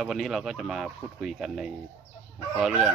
ครับวันนี้เราก็จะมาพูดคุยกันในข้อเรื่อง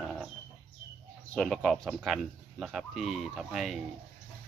อส่วนประกอบสำคัญนะครับ ที่ทำให้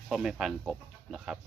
พ่อแม่พันธุ์กบนะครับ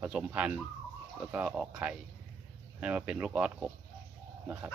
ผสมพันธุ์แล้วก็ออกไข่ให้มาเป็นลูกออสกบนะครับ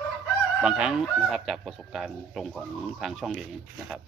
บางครั้งนะครับจากประสบการณ์ตรงของทางช่องเองนะครับ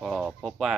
ก็พบว่า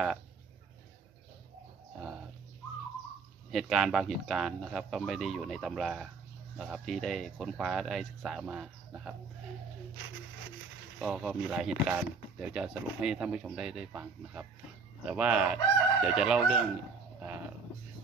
เหตุการณ์บางเหตุการณ์นะครับ ก็ไม่ได้อยู่ในตำรา นะครับ ที่ได้ค้นคว้าได้ศึกษามานะครับ ก็ก็มีหลายเหตุการณ์ เดี๋ยวจะสรุปให้ท่านผู้ชมได้ได้ฟังนะครับ แต่ว่าเดี๋ยวจะเล่าเรื่องอ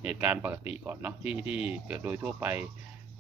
เหตุการณ์ปกติก่อนเนาะที่ที่เกิดโดยทั่วไป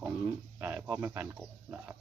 ของอพ่อแม่พันกบนะครับ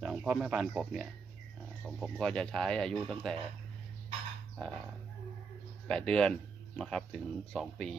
อย่างพ่อแม่พันกบเนี่ยอของผมก็จะใช้อายุตั้งแต่แปดเดือนนะครับถึงสองปี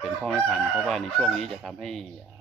เป็นพ่อแม่พันธุ์เพราะว่าในช่วงนี้จะทำให้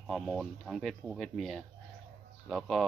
ฮอร์โมนทั้งเพศผู้เพศเมีย แล้วก็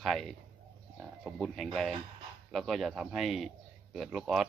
ไข่สมบูรณ์แข็งแรง แล้วก็จะทำให้เกิดลูกออส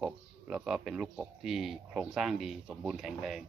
กบแล้วก็เป็นลูกกบที่โครงสร้างดีสมบูรณ์แข็งแรง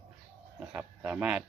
นะครับ สามารถ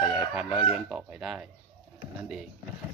ขยายพันธุ์แล้วเลี้ยงต่อไปได้ นั่นเองนะครับ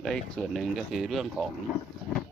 และอีกส่วนหนึ่งก็คือเรื่องของ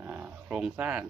อโครงสร้าง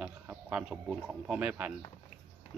นะครับความสมบูรณ์ของพ่อแม่พันธุ์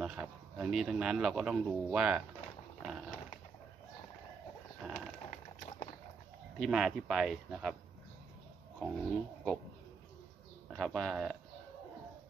นะครับทั้งนี้ทั้งนั้นเราก็ต้องดูว่าาาที่มาที่ไปนะครับของกบนะครับว่า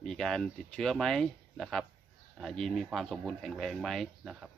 มีการติดเชื้อไหมนะครับยีนมีความสมบูรณ์แข็งแรงไหมนะครับ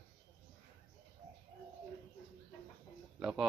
แล้วก็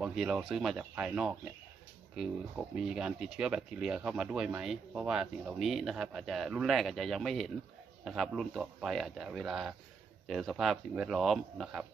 บางทีเราซื้อมาจากภายนอกเนี่ยคือกบมีการติดเชื้อแบคทีเรียเข้ามาด้วยไหม เพราะว่าสิ่งเหล่านี้นะครับ อาจจะรุ่นแรกอาจจะยังไม่เห็น นะครับ รุ่นต่อไปอาจจะเวลาเจอสภาพสิ่งแวดล้อมนะครับ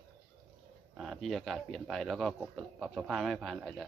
ที่อากาศเปลี่ยนไปแล้วก็กบปรับสภาพไม่พันอาจจะ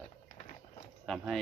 ทำให้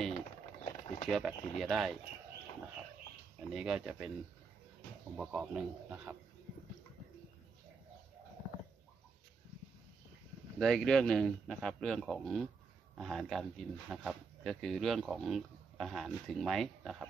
ติดเชื้อแบคทีเรียได้นะครับ อันนี้ก็จะเป็นองค์ประกอบหนึ่งนะครับ ได้อีกเรื่องหนึ่งนะครับเรื่องของอาหารการกินนะครับ ก็คือเรื่องของอาหารถึงไหมนะครับ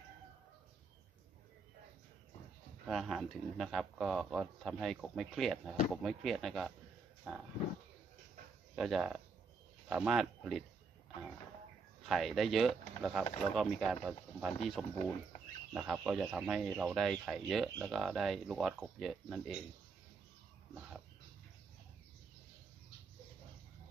าอาหารถึงนะครับ ก็ก็ทำให้กบไม่เครียดนะครับกบไม่เครียดนะก็ก็จะสามารถผลิตไข่ได้เยอะนะครับ แล้วก็มีการผสมพันธุ์ที่สมบูรณ์นะครับ ก็จะทำให้เราได้ไข่เยอะ แล้วก็ได้ลูกออสกบเยอะนั่นเองนะครับ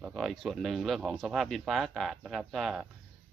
แล้วก็อีกส่วนหนึ่งเรื่องของสภาพดินฟ้าอากาศนะครับ ถ้า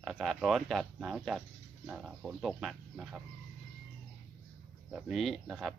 อากาศร้อนจัดหนาวจัดนะครับฝนตกหนักนะครับ แบบนี้นะครับ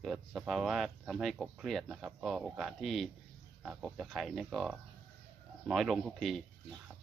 เกิดสภาวะทำให้กบเครียดนะครับ ก็โอกาสที่กบจะไข่เนี่ยก็น้อยลงทุกทีนะครับ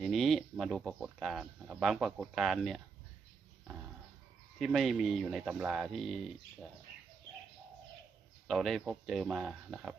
ทีนี้มาดูปรากฏการณ์นะครับบางปรากฏการณ์เนี่ยที่ไม่มีอยู่ในตำราที่เราได้พบเจอมานะครับ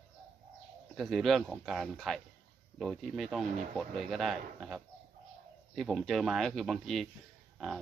ก็คือเรื่องของการไข่โดยที่ไม่ต้องมีผลเลยก็ได้นะครับ ที่ผมเจอมาก็คือบางที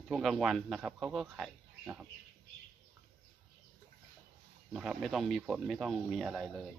ช่วงกลางวันนะครับเขาก็ไข่นะครับนะครับ ไม่ต้องมีผลไม่ต้องมีอะไรเลย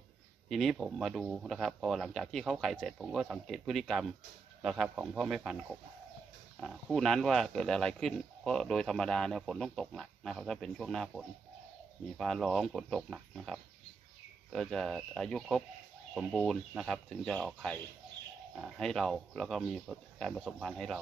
ทีนี้ผมมาดูนะครับ พอหลังจากที่เขาไข่เสร็จ ผมก็สังเกตพฤติกรรมนะครับ ของพ่อแม่พันธุ์กบคู่นั้นว่าเกิดอะไรขึ้นเพราะโดยธรรมดาเนี่ยฝนต้องตกหนักนะครับ ถ้าเป็นช่วงหน้าฝน มีฟ้าร้องฝนตกหนักนะครับ ก็จะอายุครบสมบูรณ์นะครับ ถึงจะออกไข่ให้เราแล้วก็มีการผสมพันธุ์ให้เรา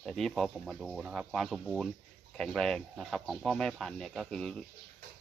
แต่นี้พอผมมาดูนะครับ ความสมบูรณ์แข็งแรงนะครับ ของพ่อแม่พันธุ์เนี่ยก็คือ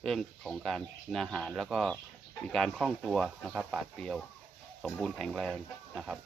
เรื่องของการกินอาหารแล้วก็มีการคล่องตัวนะครับปาดเปรียว สมบูรณ์แข็งแรงนะครับ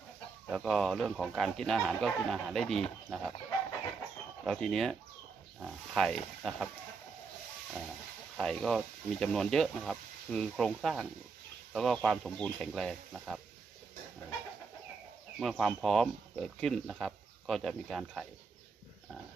แล้วก็เรื่องของการกินอาหารก็กินอาหารได้ดีนะครับ แล้วทีเนี้ยไข่นะครับไข่ก็มีจำนวนเยอะนะครับ คือโครงสร้างแล้วก็ความสมบูรณ์แข็งแรงนะครับ เมื่อความพร้อมเกิดขึ้นนะครับ ก็จะมีการไข่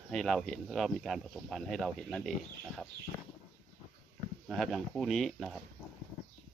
ให้เราเห็นแล้วก็มีการผสมพันธุ์ให้เราเห็นนั่นเองนะครับนะครับ อย่างคู่นี้นะครับ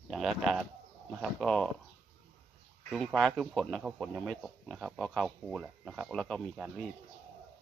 อย่างอากาศนะครับ ก็ครึ้มฟ้าครึ้มฝนนะครับฝนยังไม่ตกนะครับ ก็เข้าคู่แหละนะครับ แล้วก็มีการรีด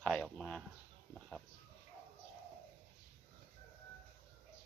ไข่ออกมานะครับ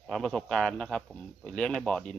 ความประสบการณ์นะครับ ผมไปเลี้ยงในบ่อดิน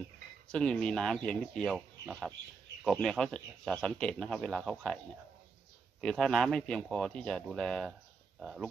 ซึ่งมีน้ำเพียงนิดเดียวนะครับ กบเนี่ยเขาจะจะสังเกตนะครับ เวลาเขาไข่เนี่ย คือถ้าน้ำไม่เพียงพอที่จะดูแล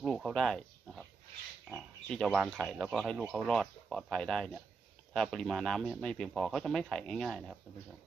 ลูกๆเขาได้นะครับที่จะวางไข่แล้วก็ให้ลูกเขารอดปลอดภัยได้เนี่ย ถ้าปริมาณน้ำไม่ไม่เพียงพอเขาจะไม่ไข่ง่ายๆนะครับท่านผู้ชม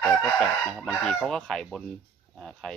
แต่ก็แปลกนะครับ บางทีเขาก็ไข่บนไข่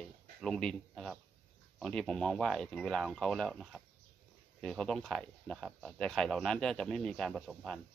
ลงดินนะครับบางทีผมมองว่าถึงเวลาของเขาแล้วนะครับ คือเขาต้องไข่นะครับ แต่ไข่เหล่านั้นจะจะไม่มีการผสมพันธุ์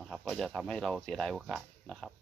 นะครับ ก็จะทำให้เราเสียดายโอกาสนะครับ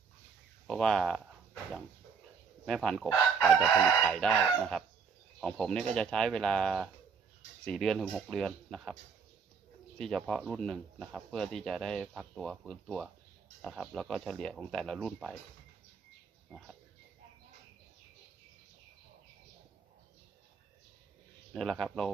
เพราะว่าอย่าง แม่พันธุ์กบกว่าจะผลิตไข่ได้นะครับ ของผมนี่ก็จะใช้เวลาสี่เดือนถึงหกเดือนนะครับ ที่จะเพาะรุ่นหนึ่งนะครับ เพื่อที่จะได้พักตัวฟื้นตัวนะครับ แล้วก็เฉลี่ยของแต่ละรุ่นไปนะครับนี่แหละครับเรา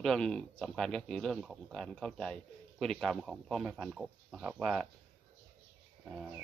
เรื่องสำคัญก็คือเรื่องของการเข้าใจพฤติกรรมของพ่อแม่พันธุ์กบนะครับว่าเอ่อ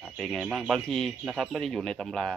อ่าเป็นไงบ้างบางทีนะครับ ไม่ได้อยู่ในตำรา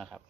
นะครับ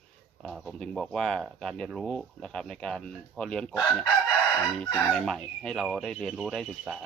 ผมถึงบอกว่าการเรียนรู้นะครับในการพ่อเลี้ยงกบเนี่ยมีสิ่งใหม่ ๆ ให้เราได้เรียนรู้ได้ศึกษา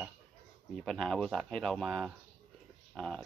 มีปัญหาอุปสรรคให้เรามา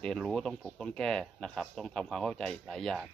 เรียนรู้ต้องผูกต้องแก้นะครับ ต้องทำความเข้าใจหลายอย่าง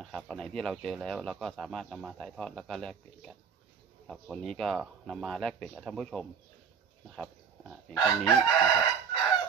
นะครับอันไหนที่เราเจอแล้วเราก็สามารถนำมาถ่ายทอดแล้วก็แลกเปลี่ยนกัน ครับวันนี้ก็นำมาแลกเปลี่ยนกับท่านผู้ชมนะครับเพียงเท่านี้นะครับ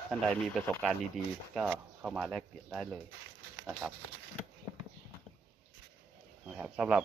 ท่านใดมีประสบการณ์ดีๆ ก็เข้ามาแลกเปลี่ยนได้เลยนะครับ นะครับสำหรับ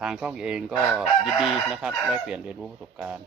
ทางช่องเองก็ยินดีนะครับแลกเปลี่ยนเรียนรู้ประสบการณ์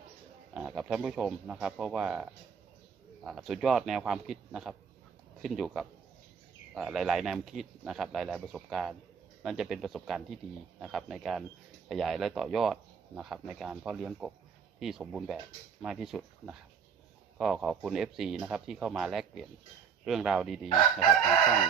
กับท่านผู้ชมนะครับ เพราะว่าสุดยอดแนวความคิดนะครับ ขึ้นอยู่กับหลาย ๆ แนวคิดนะครับ หลาย ๆ ประสบการณ์ นั่นจะเป็นประสบการณ์ที่ดีนะครับ ในการขยายและต่อยอดนะครับ ในการเพาะเลี้ยงกบที่สมบูรณ์แบบมากที่สุดนะครับ ก็ขอบคุณ FC นะครับที่เข้ามาแลกเปลี่ยนเรื่องราวดี ๆ นะครับทางช่อง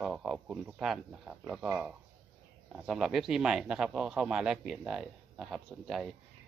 ก็ขอบคุณทุกท่านนะครับ แล้วก็ สำหรับ FC ใหม่นะครับ ก็เข้ามาแลกเปลี่ยนได้นะครับ สนใจ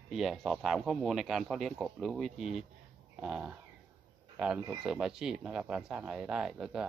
ที่จะสอบถามข้อมูลในการเพาะเลี้ยงกบหรือวิธีการส่งเสริมอาชีพนะครับ การสร้างรายได้ แล้วก็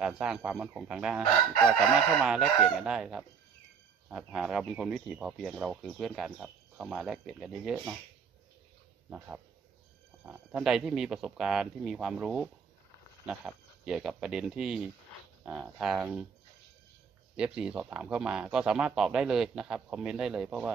การสร้างความมั่นคงทางด้านอาหารก็สามารถเข้ามาแลกเปลี่ยนกันได้ครับหากเราเป็นคนวิถีพอเพียงเราคือเพื่อนกันครับ เข้ามาแลกเปลี่ยนกันเยอะๆเนาะนะครับท่านใดที่มีประสบการณ์ที่มีความรู้นะครับ เกี่ยวกับประเด็นที่ทาง FC สอบถามเข้ามา ก็สามารถตอบได้เลยนะครับคอมเมนต์ได้เลยเพราะว่า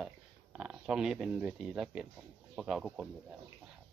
ช่องนี้เป็นเวทีแลกเปลี่ยนของพวกเราทุกคนอยู่แล้วนะครับ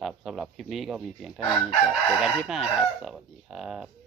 ครับสำหรับคลิปนี้ก็มีเพียงเท่านี้เจอกันคลิปหน้าครับ สวัสดีครับ